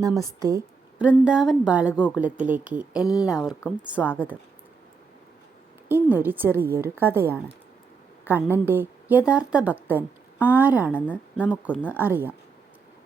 നമസ്തേ. വൃന്ദാവൻ ബാലഗോകുലത്തിലേക്ക് എല്ലാവർക്കും സ്വാഗതം. ഇന്നൊരു ചെറിയൊരു കഥയാണ്. കണ്ണന്റെ യഥാർത്ഥ ഭക്തൻ ആരാണെന്ന് നമുക്കൊന്ന് അറിയാം.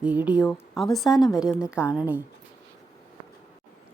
വീഡിയോ അവസാനം വരെ ഒന്ന് കാണണേ.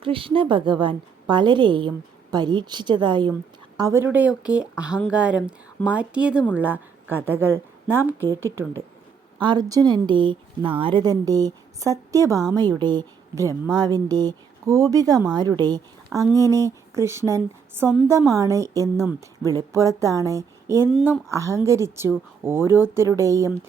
കൃഷ്ണ ഭഗവാൻ പലരെയും പരീക്ഷിച്ചതായും അവരുടെയൊക്കെ അഹങ്കാരം മാറ്റിയതുമുള്ള കഥകൾ നാം കേട്ടിട്ടുണ്ട്. അർജുനന്റെ നാരദന്റെ സത്യഭാമയുടെ ബ്രഹ്മാവിന്റെ ഗോപികമാരുടെ അങ്ങനെ കൃഷ്ണൻ സ്വന്തമാണ് എന്നും വെളിപ്പുറത്താണ് എന്നും അഹങ്കരിച്ചു ഓരോരുത്തരുടെയും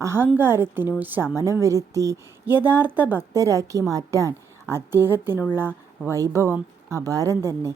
അഹങ്കാരത്തിനു ശമനം വരുത്തി യഥാർത്ഥ ഭക്തരാക്കി മാറ്റാൻ അദ്ദേഹത്തിനുള്ള വൈഭവം അപാരം തന്നെ.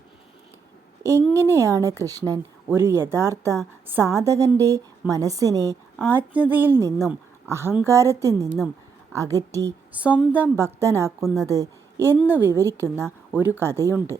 എങ്ങനെയാണ് കൃഷ്ണൻ ഒരു യഥാർത്ഥ സാധകന്റെ മനസ്സിനെ ആജ്ഞതയിൽ നിന്നും അഹങ്കാരത്തിൽ നിന്നും അകറ്റി സ്വന്തം ഭക്തനാക്കുന്നത് എന്ന് വിവരിക്കുന്ന ഒരു കഥയുണ്ട്.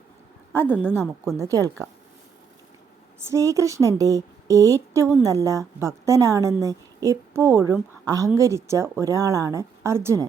അതൊന്ന് നമുക്കൊന്ന് കേൾക്കാം. ശ്രീകൃഷ്ണന്റെ ഏറ്റവും നല്ല ഭക്തനാണെന്ന് എപ്പോഴും അഹങ്കരിച്ച ഒരാളാണ് അർജുനൻ.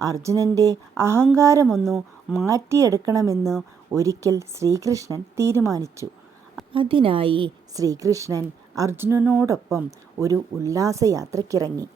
അർജുനന്റെ അഹങ്കാരമൊന്നു മാറ്റിയെടുക്കണമെന്ന് ഒരിക്കൽ ശ്രീകൃഷ്ണൻ തീരുമാനിച്ചു. അതിനായി ശ്രീകൃഷ്ണൻ അർജുനനോടൊപ്പം ഒരു ഉല്ലാസയാത്രയ്ക്കിറങ്ങി.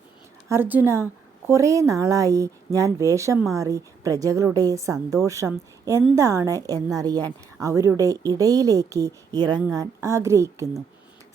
അർജുന കുറേ നാളായി ഞാൻ വേഷം മാറി പ്രജകളുടെ സന്തോഷം എന്താണ് എന്നറിയാൻ അവരുടെ ഇടയിലേക്ക് ഇറങ്ങാൻ ആഗ്രഹിക്കുന്നു.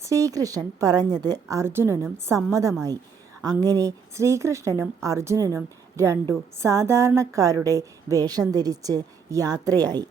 ശ്രീകൃഷ്ണൻ പറഞ്ഞത് അർജുനനും സമ്മതമായി. അങ്ങനെ ശ്രീകൃഷ്ണനും അർജുനനും രണ്ടു സാധാരണക്കാരുടെ വേഷം ധരിച്ച് യാത്രയായി.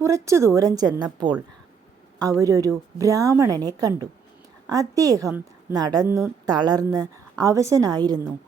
കുറച്ചു ദൂരം ചെന്നപ്പോൾ അവരൊരു ബ്രാഹ്മണനെ കണ്ടു. അദ്ദേഹം നടന്നു തളർന്ന് അവശനായിരുന്നു.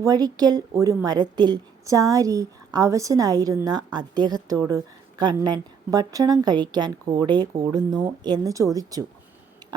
വഴിക്കൽ ഒരു മരത്തിൽ ചാരി അവശനായിരുന്ന അദ്ദേഹത്തോട് കണ്ണൻ ഭക്ഷണം കഴിക്കാൻ കൂടെ കൂടുന്നോ എന്ന് ചോദിച്ചു.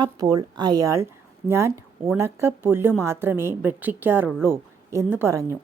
അപ്പോൾ അയാൾ ഞാൻ ഉണക്കപ്പുല്ല് മാത്രമേ ഭക്ഷിക്കാറുള്ളൂ എന്ന് പറഞ്ഞു.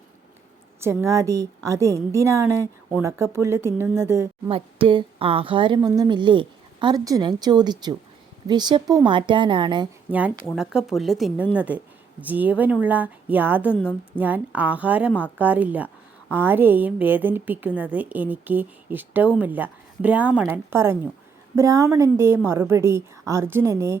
ചങ്ങാതി അതെന്തിനാണ് ഉണക്കപ്പുല്ല് തിന്നുന്നത്? മറ്റ് ആഹാരമൊന്നുമില്ലേ അർജുനൻ ചോദിച്ചു. വിശപ്പു മാറ്റാനാണ് ഞാൻ ഉണക്കപ്പുല്ല് തിന്നുന്നത്. ജീവനുള്ള യാതൊന്നും ഞാൻ ആഹാരമാക്കാറില്ല. ആരെയും വേദനിപ്പിക്കുന്നത് എനിക്ക് ഇഷ്ടവുമില്ല. ബ്രാഹ്മണൻ പറഞ്ഞു. ബ്രാഹ്മണന്റെ മറുപടി അർജുനനെ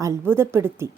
അത്ഭുതപ്പെടുത്തി.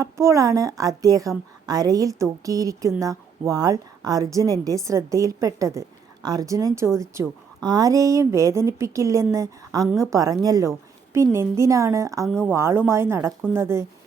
അപ്പോഴാണ് അദ്ദേഹം അരയിൽ തൂക്കിയിരിക്കുന്ന വാൾ അർജുനന്റെ ശ്രദ്ധയിൽപ്പെട്ടത്. അർജുനൻ ചോദിച്ചു ആരെയും വേദനിപ്പിക്കില്ലെന്ന് അങ്ങ് പറഞ്ഞല്ലോ. പിന്നെന്തിനാണ് അങ്ങ് വാളുമായി നടക്കുന്നത്?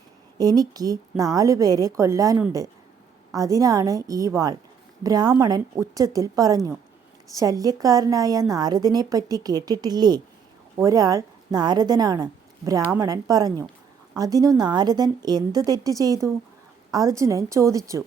എനിക്ക് നാലുപേരെ കൊല്ലാനുണ്ട്. അതിനാണ് ഈ വാൾ. ബ്രാഹ്മണൻ ഉച്ചത്തിൽ പറഞ്ഞു ശല്യക്കാരനായ നാരദനെപ്പറ്റി കേട്ടിട്ടില്ലേ? ഒരാൾ നാരദനാണ്. ബ്രാഹ്മണൻ പറഞ്ഞു അതിനു നാരദൻ എന്തു തെറ്റ് ചെയ്തു? അർജുനൻ ചോദിച്ചു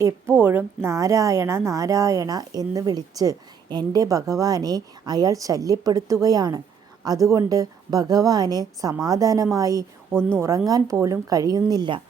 എപ്പോഴും നാരായണ നാരായണ എന്ന് വിളിച്ച് എന്റെ ഭഗവാനെ അയാൾ ശല്യപ്പെടുത്തുകയാണ്. അതുകൊണ്ട് ഭഗവാന് സമാധാനമായി ഒന്ന് ഉറങ്ങാൻ പോലും കഴിയുന്നില്ല.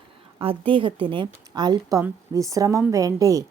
അദ്ദേഹത്തിന് അല്പം വിശ്രമം വേണ്ടേ?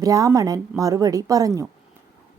ബ്രാഹ്മണൻ മറുപടി പറഞ്ഞു.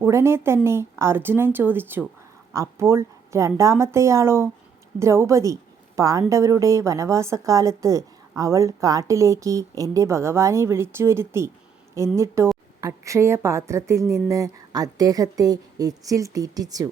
ഉടനെ തന്നെ അർജുനൻ ചോദിച്ചു അപ്പോൾ രണ്ടാമത്തെയാളോ? ദ്രൗപദി. പാണ്ഡവരുടെ വനവാസക്കാലത്ത് അവൾ കാട്ടിലേക്ക് എന്റെ ഭഗവാനെ വിളിച്ചു വരുത്തി. എന്നിട്ടോ അക്ഷയപാത്രത്തിൽ നിന്ന് അദ്ദേഹത്തെ എച്ചിൽ തീറ്റിച്ചു.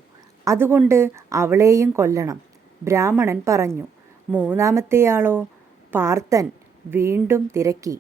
അതുകൊണ്ട് അവളെയും കൊല്ലണം ബ്രാഹ്മണൻ പറഞ്ഞു. മൂന്നാമത്തെയാളോ? പാർത്തൻ വീണ്ടും തിരക്കി.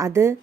അത്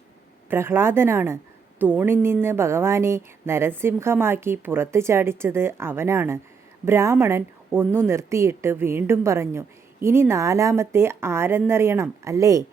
പ്രഹ്ലാദനാണ്. തൂണിൽ നിന്ന് ഭഗവാനെ നരസിംഹമാക്കി പുറത്തു ചാടിച്ചത് അവനാണ്. ബ്രാഹ്മണൻ ഒന്നു നിർത്തിയിട്ട് വീണ്ടും പറഞ്ഞു ഇനി നാലാമത്തെ ആരെന്നറിയണം അല്ലേ?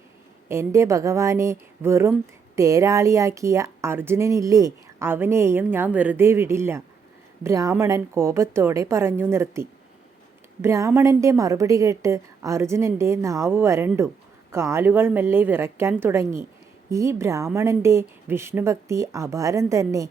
എന്റെ ഭഗവാനെ വെറും തേരാളിയാക്കിയ അർജുനനില്ലേ? അവനെയും ഞാൻ വെറുതെ വിടില്ല. ബ്രാഹ്മണൻ കോപത്തോടെ പറഞ്ഞു നിർത്തി ബ്രാഹ്മണന്റെ മറുപടി കേട്ട് അർജുനന്റെ നാവ് വരണ്ടു. കാലുകൾ മെല്ലെ വിറയ്ക്കാൻ തുടങ്ങി. ഈ ബ്രാഹ്മണന്റെ വിഷ്ണുഭക്തി അപാരം തന്നെ.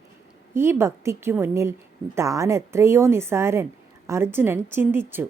ഈ ഭക്തിക്കു മുന്നിൽ താൻ എത്രയോ നിസാരൻ അർജുനൻ ചിന്തിച്ചു.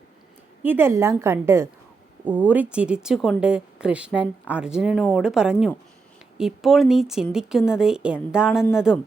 ഇതെല്ലാം കണ്ട് ഊറിച്ചിരിച്ചുകൊണ്ട് കൃഷ്ണൻ അർജുനനോട് പറഞ്ഞു ഇപ്പോൾ നീ ചിന്തിക്കുന്നത് എന്താണെന്നതും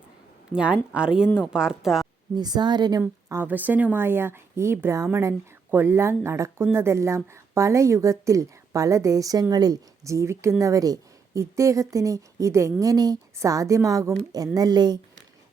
ഞാൻ അറിയുന്നു പാർത്ഥ. നിസാരനും അവശനുമായ ഈ ബ്രാഹ്മണൻ കൊല്ലാൻ നടക്കുന്നതെല്ലാം പല യുഗത്തിൽ പല ദേശങ്ങളിൽ ജീവിക്കുന്നവരെ. ഇദ്ദേഹത്തിന് ഇതെങ്ങനെ സാധ്യമാകും എന്നല്ലേ?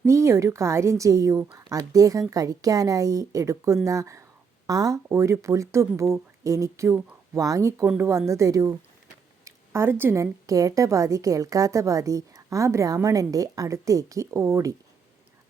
നീ ഒരു കാര്യം ചെയ്യൂ. അദ്ദേഹം കഴിക്കാനായി എടുക്കുന്ന ആ ഒരു പുൽത്തുമ്പു എനിക്കു വാങ്ങിക്കൊണ്ടു വന്നു തരൂ. അർജുനൻ കേട്ട പാതി കേൾക്കാത്ത പാതി ആ ബ്രാഹ്മണന്റെ അടുത്തേക്ക് ഓടി.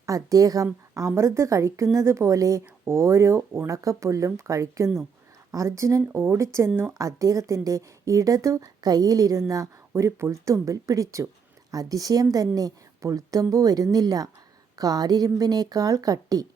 അദ്ദേഹം അമൃത് കഴിക്കുന്നത് പോലെ ഓരോ ഉണക്കപ്പുല്ലും കഴിക്കുന്നു. അർജുനൻ ഓടിച്ചെന്നു അദ്ദേഹത്തിന്റെ ഇടതു കൈയിലിരുന്ന ഒരു പുൽത്തുമ്പിൽ പിടിച്ചു. അതിശയം തന്നെ പുൽത്തുമ്പ് വരുന്നില്ല. കാരിരുമ്പിനേക്കാൾ കട്ടി.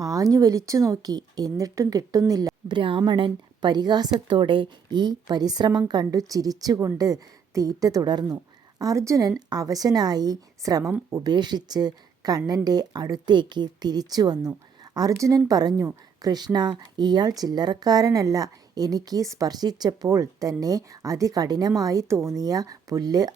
ആഞ്ഞു വലിച്ചു നോക്കി. എന്നിട്ടും കിട്ടുന്നില്ല. ബ്രാഹ്മണൻ പരിഹാസത്തോടെ ഈ പരിശ്രമം കണ്ടു ചിരിച്ചുകൊണ്ട് തീറ്റ തുടർന്നു. അർജുനൻ അവശനായി ശ്രമം ഉപേക്ഷിച്ച് കണ്ണന്റെ അടുത്തേക്ക് തിരിച്ചു വന്നു. അർജുനൻ പറഞ്ഞു കൃഷ്ണ ഇയാൾ ചില്ലറക്കാരനല്ല. എനിക്ക് സ്പർശിച്ചപ്പോൾ തന്നെ അതികഠിനമായി തോന്നിയ പുല്ല്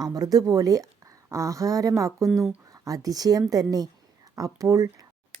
അമൃതുപോലെ ആഹാരമാക്കുന്നു. അതിശയം തന്നെ. അപ്പോൾ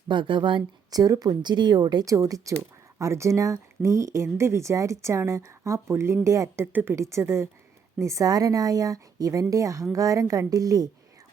ഭഗവാൻ ചെറുപുഞ്ചിരിയോടെ ചോദിച്ചു അർജുന നീ എന്ത് വിചാരിച്ചാണ് ആ പുല്ലിന്റെ അറ്റത്ത് പിടിച്ചത്? നിസാരനായ ഇവന്റെ അഹങ്കാരം കണ്ടില്ലേ?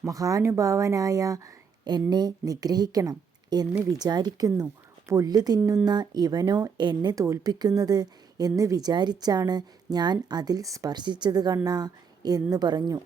മഹാനുഭാവനായ എന്നെ നിഗ്രഹിക്കണം എന്ന് വിചാരിക്കുന്നു. പുല്ല് തിന്നുന്ന ഇവനോ എന്നെ തോൽപ്പിക്കുന്നത് എന്ന് വിചാരിച്ചാണ് ഞാൻ അതിൽ സ്പർശിച്ചത് കണ്ണാ എന്ന് പറഞ്ഞു.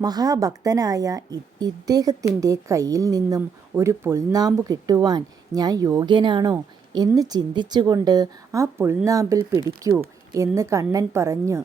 മഹാഭക്തനായ ഇദ്ദേഹത്തിന്റെ കയ്യിൽ നിന്നും ഒരു പുൽനാമ്പ് കിട്ടുവാൻ ഞാൻ യോഗ്യനാണോ എന്ന് ചിന്തിച്ചുകൊണ്ട് ആ പുൽനാമ്പിൽ പിടിക്കൂ എന്ന് കണ്ണൻ പറഞ്ഞു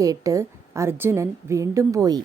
കേട്ട് അർജുനൻ വീണ്ടും പോയി.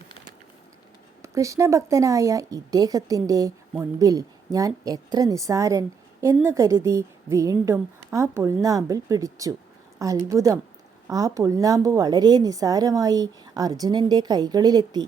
കൃഷ്ണഭക്തനായ ഇദ്ദേഹത്തിന്റെ മുൻപിൽ ഞാൻ എത്ര നിസാരൻ എന്ന് കരുതി വീണ്ടും ആ പുൽനാമ്പിൽ പിടിച്ചു. അത്ഭുതം! ആ പുൽനാമ്പ് വളരെ നിസാരമായി അർജുനന്റെ കൈകളിലെത്തി.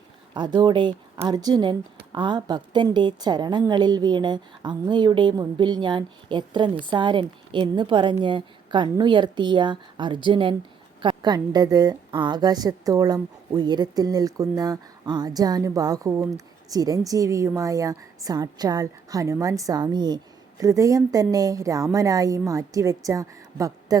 അതോടെ അർജുനൻ ആ ഭക്തന്റെ ചരണങ്ങളിൽ വീണ് അങ്ങയുടെ മുൻപിൽ ഞാൻ എത്ര നിസാരൻ എന്ന് പറഞ്ഞ് കണ്ണുയർത്തിയ അർജുനൻ കണ്ടത് ആകാശത്തോളം ഉയരത്തിൽ നിൽക്കുന്ന ആജാനുബാഹുവും ചിരഞ്ജീവിയുമായ സാക്ഷാൽ ഹനുമാൻ സ്വാമിയെ ഹൃദയം തന്നെ രാമനായി മാറ്റിവെച്ച ഭക്ത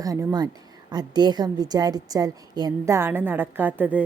ഹനുമാൻ അദ്ദേഹം വിചാരിച്ചാൽ എന്താണ് നടക്കാത്തത്?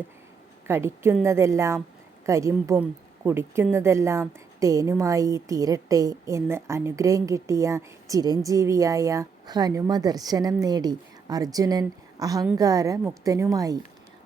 കടിക്കുന്നതെല്ലാം കരിമ്പും കുടിക്കുന്നതെല്ലാം തേനുമായി തീരട്ടെ എന്ന് അനുഗ്രഹം കിട്ടിയ ചിരഞ്ജീവിയായ ഹനുമ ദർശനം നേടി. അർജുനൻ അഹങ്കാര മുക്തനുമായി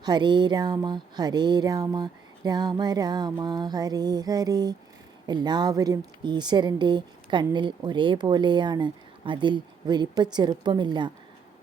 ഹരേ രാമ ഹരേ രാമ രാമ രാമ ഹരേ ഹരേ. എല്ലാവരും ഈശ്വരന്റെ കണ്ണിൽ ഒരേപോലെയാണ്. അതിൽ വലിപ്പച്ചെറുപ്പമില്ല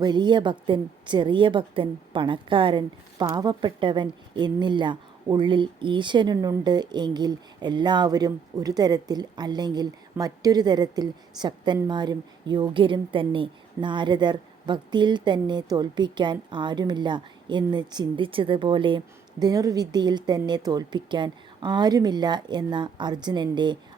വലിയ ഭക്തൻ ചെറിയ ഭക്തൻ പണക്കാരൻ പാവപ്പെട്ടവൻ എന്നില്ല. ഉള്ളിൽ ഈശ്വരനുണ്ട് എങ്കിൽ എല്ലാവരും ഒരു തരത്തിൽ അല്ലെങ്കിൽ മറ്റൊരു തരത്തിൽ ശക്തന്മാരും യോഗ്യരും തന്നെ. നാരദർ ഭക്തിയിൽ തന്നെ തോൽപ്പിക്കാൻ ആരുമില്ല എന്ന് ചിന്തിച്ചതുപോലെ ധനുർവിദ്യയിൽ തന്നെ തോൽപ്പിക്കാൻ ആരുമില്ല എന്ന അർജുനന്റെ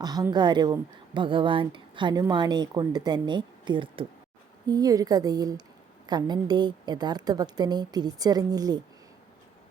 അഹങ്കാരവും ഭഗവാൻ ഹനുമാനെ കൊണ്ട് തന്നെ തീർത്തു. ഈ ഒരു കഥയിൽ കണ്ണന്റെ യഥാർത്ഥ ഭക്തനെ തിരിച്ചറിഞ്ഞില്ലേ?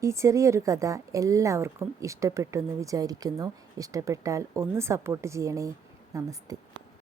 ഈ ചെറിയൊരു കഥ എല്ലാവർക്കും ഇഷ്ടപ്പെട്ടു എന്ന് വിചാരിക്കുന്നു. ഇഷ്ടപ്പെട്ടാൽ ഒന്ന് സപ്പോർട്ട് ചെയ്യണേ. നമസ്തേ.